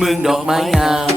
เมืองดอกไม้งาม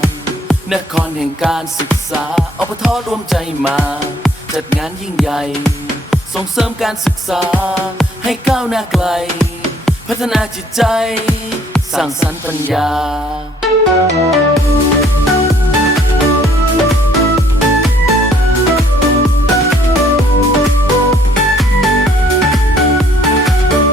นครแห่งการศึกษาอปทรวมใจมา จัดงานยิ่งใหญ่ ส่งเสริมการศึกษา ให้ก้าวหน้าไกล พัฒนาจิตใจ สร้างสรรค์ปัญญา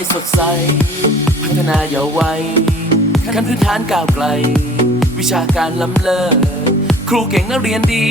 ยสดใส พัฒนาเยาว์วัยขั้นพื้นฐานก้าวไกล วิชาการล้ำเลิศครูเก่งนักเรียนดี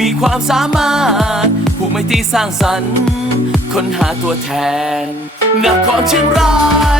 มีความสามารถ ผู้ไม่ตีสร้างสรรค์ คนหาตัวแทนนครเชียงราย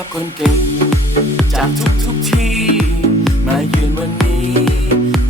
องรับคนเก่ง จากทุกทุกที่ มาเยือนวันนี้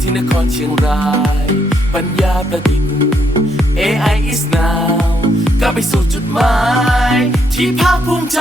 ที่นครเชียงราย ปัญญาประดิษฐ์ AI is now ก้าวไปสู่จุดหมาย ที่ภาคภูมิใจ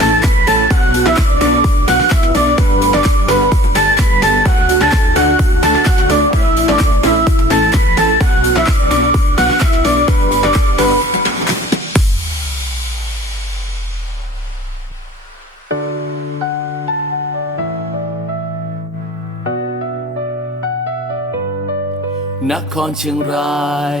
นครเชียงราย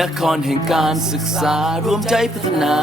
นครแห่งการศึกษารวมใจพัฒนา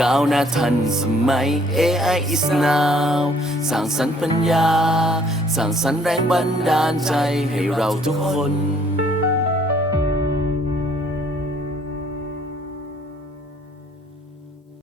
ก้าวหน้าทันสมัย AI is now สร้างสรรค์ปัญญา สร้างสรรค์แรงบันดาลใจให้เราทุกคน